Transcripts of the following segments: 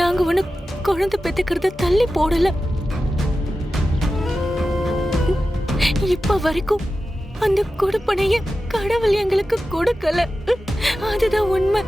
நாங்க ஒண்ணு குழந்தை பெத்துக்கிறத தள்ளி போடல. இப்ப வரைக்கும் அந்த கொடுப்பனைய கடவுள் எங்களுக்கு கொடுக்கல. அதுதான் உண்மை.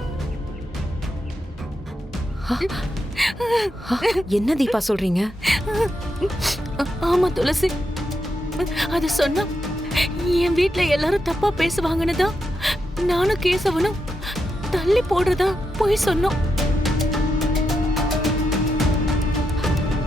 என்ன தீபா சொல்றீங்க? ஆமா துளசி. அது சொன்னா என் வீட்ல எல்லாரும் தப்பா பேசுவாங்கன்னு தான் நானும் கேசவனும் தள்ளி போடுறதா போய் சொன்னோம்.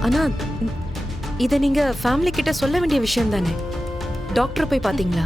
ஆனா இத நீங்க ஃபேமிலி கிட்ட சொல்ல வேண்டிய விஷயம் தானே? டாக்டர் போய் பாத்தீங்களா?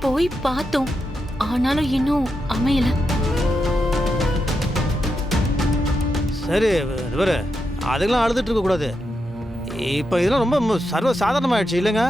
போய் பார்த்தோம். ஆனாலும் இன்னும் அமையல. சரி இவரு அதுக்கெல்லாம் அழுதுட்டு இருக்கக்கூடாது இப்போ இதெல்லாம் ரொம்ப ம- சர்வ சாதாரணமாயிடுச்சு இல்லைங்க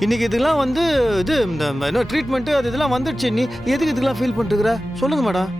இன்னைக்கு இதெல்லாம் வந்து இது இந்த என்ன ட்ரீட்மெண்ட்டு அது இதெல்லாம் வந்துடுச்சு. நீ எதுக்கு இதுக்கெல்லாம் ஃபீல் பண்ணிட்டுருக்குற சொல்லுங்க மேடம்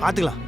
பார்த்துக்கலாம்